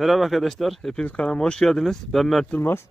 Merhaba arkadaşlar. Hepiniz kanalıma hoş geldiniz. Ben Mert Yılmaz.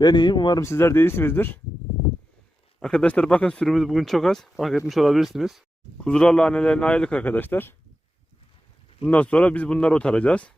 Ben iyiyim. Umarım sizler de iyisinizdir. Arkadaşlar bakın sürümüz bugün çok az. Fark etmiş olabilirsiniz. Kuzularla annelerini ayırdık arkadaşlar. Bundan sonra biz bunları otaracağız.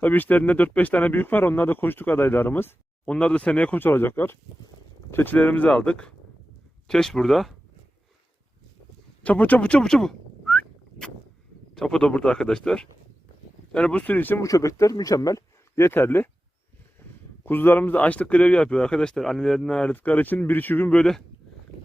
Tabi işlerinde 4-5 tane büyük var. Onlar da koçluk adaylarımız. Onlar da seneye koç olacaklar. Keçilerimizi aldık. Keş burada. Çapu çapu çapu çapu. Çapu da burada arkadaşlar. Yani bu sürü için bu köpekler mükemmel. Yeterli. Kuzularımız açlık grevi yapıyor arkadaşlar. Annelerinden ayrıldıkları için bir iki gün böyle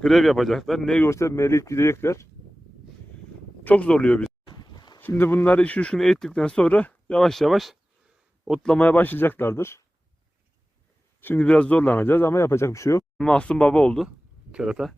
grev yapacaklar. Ne görse meleyip gidecekler. Çok zorluyor bizi. Şimdi bunları 2-3 gün eğittikten sonra yavaş yavaş otlamaya başlayacaklardır. Şimdi biraz zorlanacağız ama yapacak bir şey yok. Masum baba oldu kerata.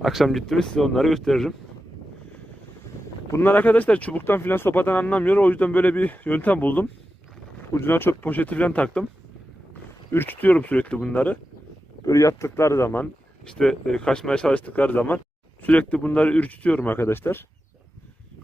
Akşam gittiğimiz size onları gösteririm. Bunlar arkadaşlar çubuktan filan sopadan anlamıyor. O yüzden böyle bir yöntem buldum. Ucuna çöp poşeti filan taktım. Ürkütüyorum sürekli bunları. Böyle yattıkları zaman, işte e, kaçmaya çalıştıkları zaman sürekli bunları ürkütüyorum arkadaşlar.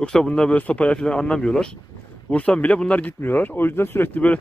Yoksa bunlar böyle sopaya filan anlamıyorlar. Vursam bile bunlar gitmiyorlar. O yüzden sürekli böyle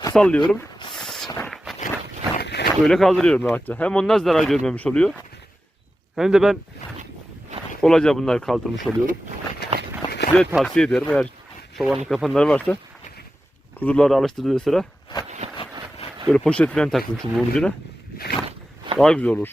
sallıyorum. Böyle kaldırıyorum rahatça. Hem onlar zarar görmemiş oluyor. Hem de ben olacağı bunları kaldırmış oluyorum. Size tavsiye ederim eğer çobanlık yapanlar varsa kuzuları alıştırdığı sıra böyle poşet falan taksın çubuğun ucuna. Daha güzel olur.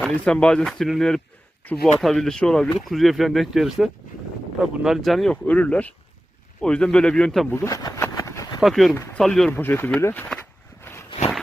Yani insan bazen sinirlenip çubuğu atabilir, şey olabilir. Kuzuya falan denk gelirse tabi bunların canı yok, ölürler. O yüzden böyle bir yöntem buldum. Takıyorum, sallıyorum poşeti böyle.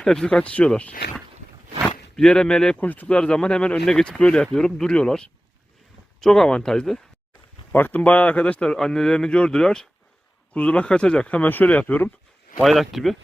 Hepsi kaçışıyorlar. Bir yere meleğe koştukları zaman hemen önüne geçip böyle yapıyorum. Duruyorlar. Çok avantajlı. Baktım bayağı arkadaşlar annelerini gördüler. Kuzular kaçacak. Hemen şöyle yapıyorum. Bayrak gibi.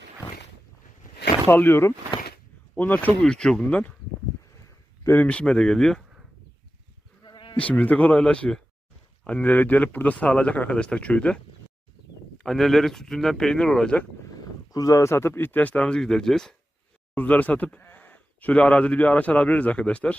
Sallıyorum. Onlar çok ürküyor bundan. Benim işime de geliyor. İşimiz de kolaylaşıyor. Anneleri gelip burada sağlayacak arkadaşlar köyde. Annelerin sütünden peynir olacak. Kuzuları satıp ihtiyaçlarımızı gidereceğiz. Kuzuları satıp şöyle arazili bir araç alabiliriz arkadaşlar.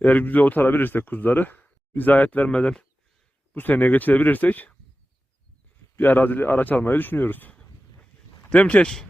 Eğer güzel otarabilirsek kuzuları bize ayet vermeden bu seneye geçirebilirsek bir arazili araç almayı düşünüyoruz. Demkeş.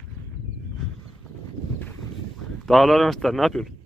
Dağlar anaslar ne yapıyorsun?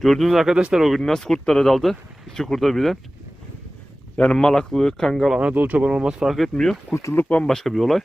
Gördüğünüz arkadaşlar o gün nasıl kurtlara daldı? İki kurda birden. Yani Malaklı, Kangal, Anadolu çoban olması fark etmiyor. Kurtçuluk bambaşka bir olay.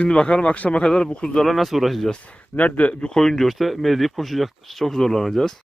Şimdi bakalım akşama kadar bu kuzularla nasıl uğraşacağız. Nerede bir koyun görse meyleyip koşacaktır. Çok zorlanacağız.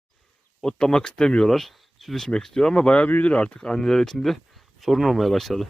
Otlamak istemiyorlar. Süt içmek istiyor ama bayağı büyüdüler artık. Anneler için de sorun olmaya başladı.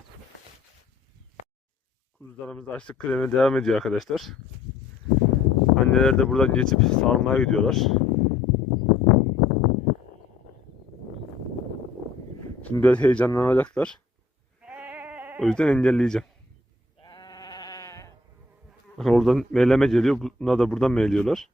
Kuzularımız açlık kremine devam ediyor arkadaşlar. Anneler de buradan geçip sağlamaya gidiyorlar. Şimdi biraz heyecanlanacaklar. O yüzden engelleyeceğim. Bakın oradan meyleme geliyor. Bunlar da buradan meyliyorlar.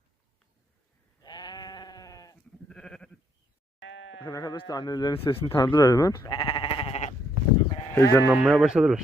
Bakın arkadaşlar annelerin sesini tanıdılar hemen. Heyecanlanmaya başladılar.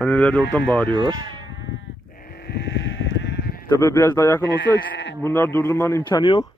Anneler de oradan bağırıyorlar. Tabi biraz daha yakın olsa bunlar durdurmanın imkanı yok.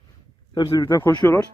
Hepsi birden koşuyorlar.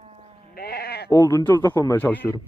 Olduğunca uzak olmaya çalışıyorum.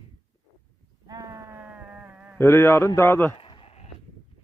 Hele yarın daha da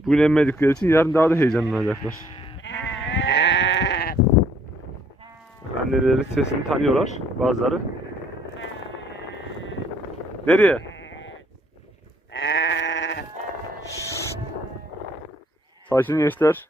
bugün emmedikleri için yarın daha da heyecanlanacaklar. Annelerin sesini tanıyorlar bazıları. Nereye? Sakin gençler.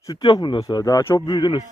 Süt yok bundan sonra. Daha çok büyüdünüz.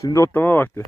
Şimdi otlama vakti.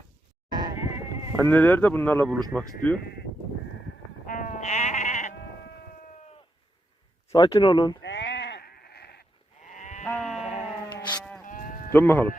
Anneleri de bunlarla buluşmak istiyor. Sakin olun. Şşt. Dön bakalım.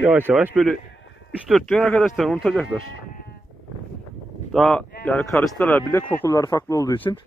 Yavaş yavaş böyle 3-4 gün arkadaşlar unutacaklar. Daha yani karıştılar bile kokuları farklı olduğu için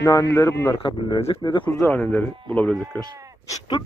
ne anneleri bunlar kabullenecek ne de kuzular anneleri bulabilecekler. Şşt dur.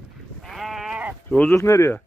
Çocuk nereye?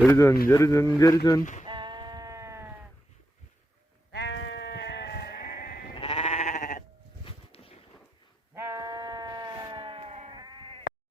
Geri dön, geri dön, geri dön.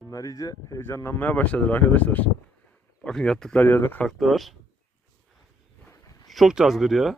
Bunlar iyice heyecanlanmaya başladılar arkadaşlar. Bakın yattıkları yerden kalktılar. Çok cazgır ya.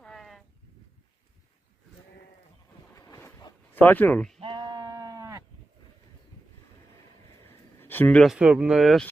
Sakin olun. Şimdi biraz sonra bunlar eğer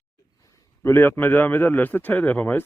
böyle yatmaya devam ederlerse çay da yapamayız.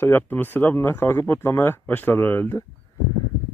Çay yaptığımız sıra bunlar kalkıp otlamaya başlarlar herhalde.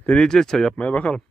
Deneyeceğiz çay yapmaya bakalım.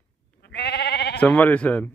Sen var ya sen.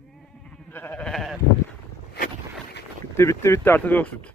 Bitti bitti bitti artık yok süt.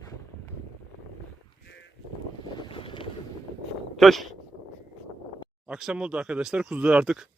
Köş. Akşam oldu arkadaşlar. Kuzular artık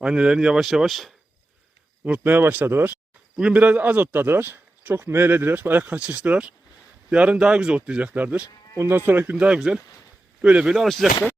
annelerini yavaş yavaş unutmaya başladılar. Bugün biraz az otladılar. Çok meğlediler. Bayağı kaçıştılar. Yarın daha güzel otlayacaklardır. Ondan sonraki gün daha güzel. Böyle böyle alışacaklar.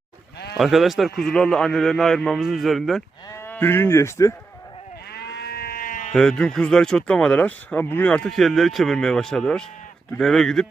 Arkadaşlar kuzularla annelerini ayırmamızın üzerinden bir gün geçti. Ee, dün kuzular hiç otlamadılar. Ama bugün artık yerleri kemirmeye başladılar. Dün eve gidip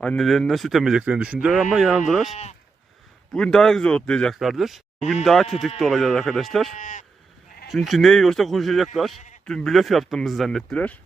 annelerinden süt emeceklerini düşündüler ama yanıldılar. Bugün daha güzel otlayacaklardır. Bugün daha tetikte olacağız arkadaşlar. Çünkü ne yiyorsa koşacaklar. Dün blöf yaptığımızı zannettiler.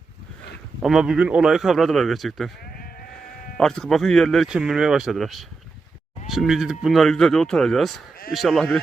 Ama bugün olayı kavradılar gerçekten. Artık bakın yerleri kemirmeye başladılar. Şimdi gidip bunları güzelce oturacağız. İnşallah bir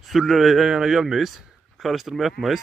sürülere yan yana gelmeyiz. Karıştırma yapmayız.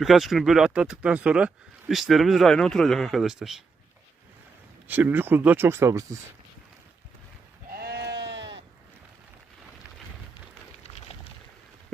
Birkaç günü böyle atlattıktan sonra işlerimiz rayına oturacak arkadaşlar. Şimdi kuzular çok sabırsız.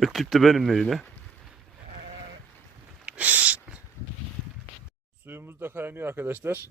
Ekip de benimle yine. Suyumuz da kaynıyor arkadaşlar.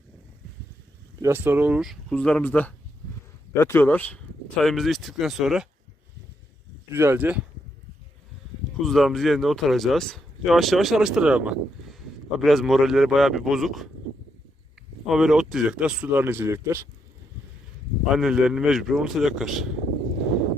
Biraz sonra olur. Kuzularımız da yatıyorlar. Çayımızı içtikten sonra güzelce kuzularımızı yerine oturacağız. Yavaş yavaş alıştırır ama. Biraz moralleri bayağı bir bozuk. Ama böyle ot diyecekler, sularını içecekler. Annelerini mecbur unutacaklar.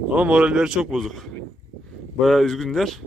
Ama moralleri çok bozuk. Bayağı üzgünler.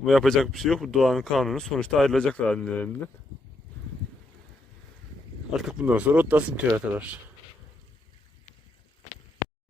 Ama yapacak bir şey yok. Bu doğanın kanunu. Sonuçta ayrılacaklar annelerinden. Artık bundan sonra otlasın keratalar.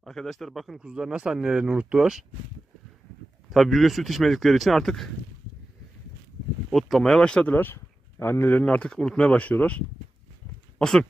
Arkadaşlar bakın kuzular nasıl annelerini unuttular. Tabi bir gün süt içmedikleri için artık otlamaya başladılar. Annelerini artık unutmaya başlıyorlar. Masun.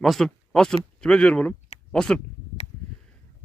Masun. Masun. Kime diyorum oğlum? Masun.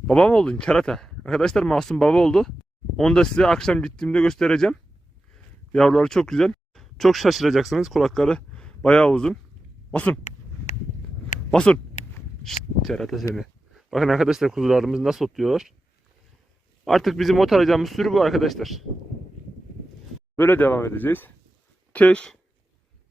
Baba mı oldun kerata? Arkadaşlar Masum baba oldu. Onu da size akşam gittiğimde göstereceğim. Yavruları çok güzel. Çok şaşıracaksınız. Kulakları bayağı uzun. Masun. Masun. Şşt, kerata seni. Bakın arkadaşlar kuzularımız nasıl otluyorlar. Artık bizim ot arayacağımız sürü bu arkadaşlar. Böyle devam edeceğiz. Keş.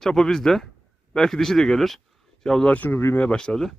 Çapı bizde. Belki dişi de gelir. Yavrular çünkü büyümeye başladı.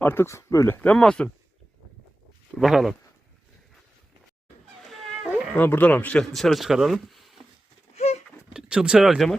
Artık böyle. Değil mi Masum? Dur bakalım. Ha buradalarmış. Gel dışarı çıkaralım. Çık dışarı al Cemal.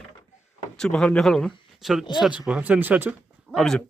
Çık bakalım yakala onu. Dışarı, dışarı çık bakalım. Sen dışarı çık. Abicim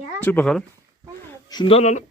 ya. çık bakalım. Şunu da alalım.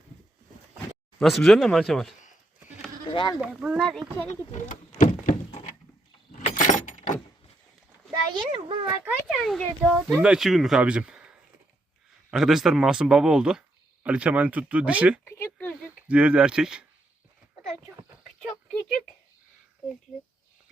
Nasıl güzel mi Kemal? Güzel de bunlar içeri gidiyor. Daha yeni bunlar kaç önce doğdu? Bunda iki günlük abicim. Arkadaşlar Masum baba oldu. Ali Kemal'in tuttuğu dişi. Küçük gözlük. Diğeri de erkek. Bu da çok çok küçük gözlük.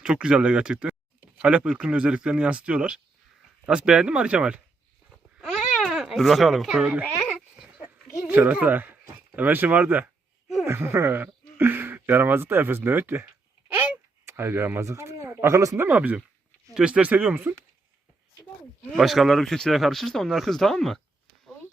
Çok güzeller gerçekten. Halep ırkının özelliklerini yansıtıyorlar. Nasıl beğendin mi Ali Kemal? Dur bakalım. Kerata. Hemen şımardı. yaramazlık da yapıyorsun demek ki. Hayır yaramazlık. Akıllısın değil mi abicim? Keçileri seviyor musun? Başkaları bir keçilere karışırsa onlar kız tamam mı?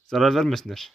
Zarar vermesinler.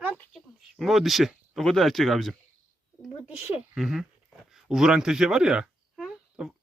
Ama küçükmüş. Ama o dişi. O da erkek abicim. Bu dişi. Hı hı. O vuran teke var ya. Hı.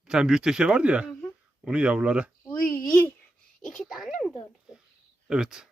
Tane büyük teke vardı ya. Hı hı. Onun yavruları. Uy. İki tane mi doğdu? Evet.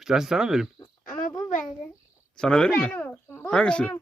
Bir tanesini sana vereyim. Ama bu benim. Sana bu vereyim mi? benim olsun. Bu Hangisi? benim.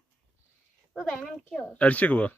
Bu benimki olsun. Erkek. Hı hı,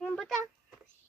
bu da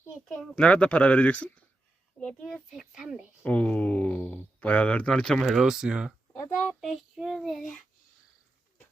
yetim. Ne kadar para vereceksin? 785. Oo, bayağı verdin Ali Kemal helal olsun ya. Ya da 500 lira.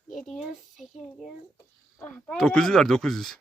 700, 800. Ah, bayağı 900 ver 900.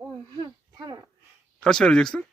Hı hı, Tamam. Kaç vereceksin?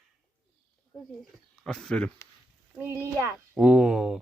900. Aferin. Milyar. Oo.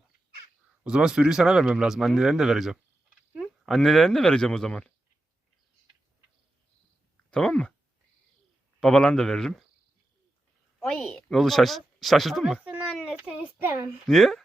O zaman sürüyü sana vermem lazım. Annelerini de vereceğim. Hı? Annelerini de vereceğim o zaman. Tamam mı? Babalarını da veririm. Oy. Ne oldu şaş şaşırdın mı? Babasının tanesini istemem. Niye?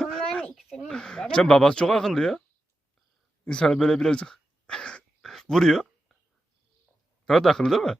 Bunların ikisini isterim. Can babası çok akıllı ya. İnsanı böyle birazcık vuruyor. Ne kadar akıllı değil mi?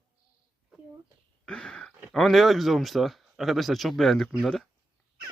Ama ne kadar güzel olmuş da. Arkadaşlar çok beğendik bunları.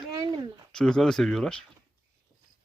Beğendim mi? Çocuklar da seviyorlar.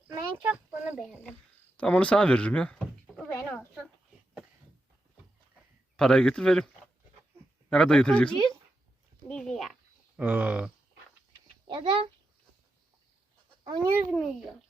Ben çok bunu beğendim. Tamam onu sana veririm ya. Bu benim olsun. Parayı getir vereyim. Ne kadar getireceksin? 900 liraya. Aa, Ya da 100 milyon.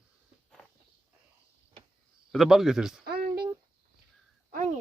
ya da bal getiririz. 10 bin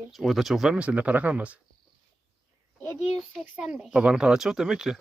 100. O da çok verme sende para kalmaz. 785. Babanın parası çok demek ki.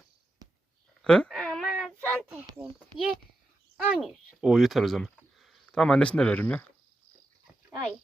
Ama son tehlim. Ye 100. O yeter o zaman. Tamam annesine de veririm ya. Hayır.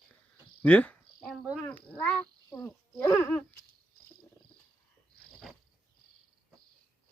Niye? Ben bununla şunu istiyorum.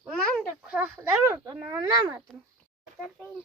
Bunların da kulakları uzun anlamadım. Bu da benim.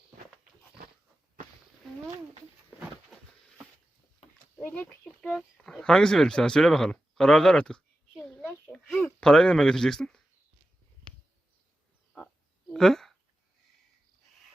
Anlamadım. Böyle küçük göz. Hangisi vereyim sana? Söyle bakalım. Karar ver artık. Şöyle şu. Parayı ne zaman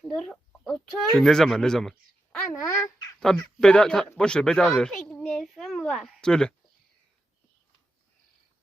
Dur. Otur. Şimdi ne zaman ne zaman? Ana. Tamam bedava, ta, boş ver bedava ver. 18 nefim var. Söyle.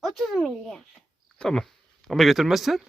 30 milyar. Tamam. Ama getirmezsen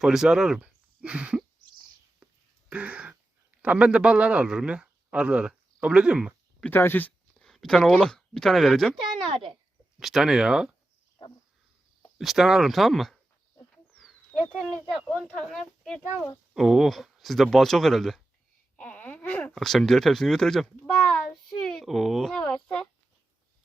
polisi ararım. tamam ben de balları alırım ya. Arıları. Kabul ediyor musun? Bir tane şey, bir tane oğlak, bir tane vereceğim. Bir tane arı. İki tane ya. Tamam. İki tane alırım tamam mı? Yatemizde 10 tane birden var. Oo, sizde bal çok herhalde. Ee, Akşam gelip hepsini götüreceğim. bal, süt, Oo, ne varsa.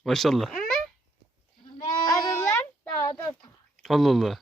maşallah. Arılar dağda da. Allah Allah.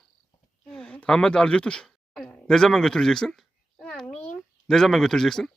Hı. Tamam hadi al götür. Ne zaman götüreceksin? Anlamayayım. Ne zaman götüreceksin?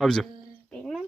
Abicim. Bilmem.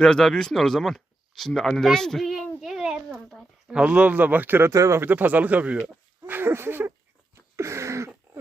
Biraz daha büyüsünler o zaman. Şimdi anneler Ben sütü. büyüyünce veririm bak. Allah Allah bak kerataya bak bir de pazarlık yapıyor.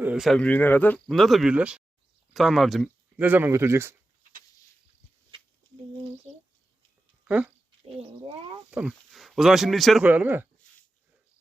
Ee, Sen büyüyene kadar bunlar da büyürler. Tamam abicim. Ne zaman götüreceksin? Büyüyünce. Hı? Büyüyünce. O zaman şimdi içeri koyalım ha.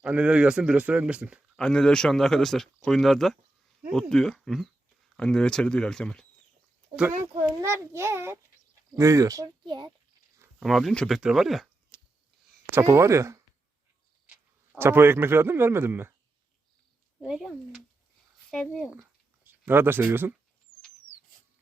Anneler gelsin biraz sonra indirsin. Anneler şu anda arkadaşlar koyunlarda otluyor. Hı hı. Anneler içeri değil Kemal. O zaman koyunlar yer. Ne yer? Kurt yer. Ama abicim köpekler var ya. Çapo var ya. Çapoya ekmek verdin mi vermedin mi? Veriyorum. Seviyorum. Ne kadar seviyorsun?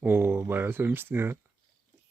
Oo bayağı sevmişsin ya.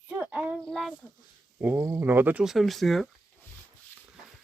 Şu evler kadar. Oo ne kadar çok sevmişsin ya.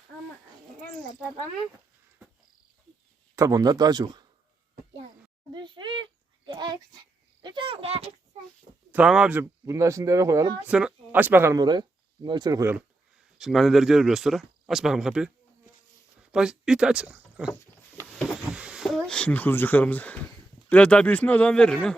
Ama annemle babamın Tabi onlar daha çok. yani bir sürü gereksin. Bütün gereksin. Tamam abicim. Bunları şimdi eve koyalım. Sen aç bakalım orayı. Bunları içeri koyalım. Şimdi anneler gelir biraz sonra. Aç bakalım kapıyı. Bak it aç. Heh. Şimdi kuzucuklarımızı. Biraz daha büyüsün o zaman veririm ya.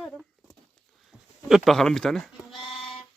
Öp bakalım bir tane.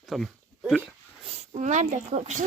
Tamam. Bunlar da kötü.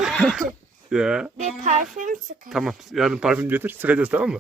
Ya. Bir parfüm sıkar. Tamam. Yarın parfüm getir. Sıkacağız tamam mı?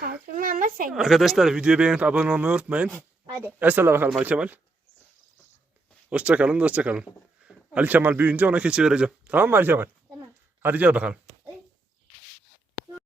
parfüm ama sen. Arkadaşlar videoyu beğenip abone olmayı unutmayın. Hadi. El salla bakalım Ali Kemal. Hoşça kalın, hoşça kalın. Ali Kemal büyüyünce ona keçi vereceğim. Tamam mı Ali Kemal? Tamam. Hadi gel bakalım.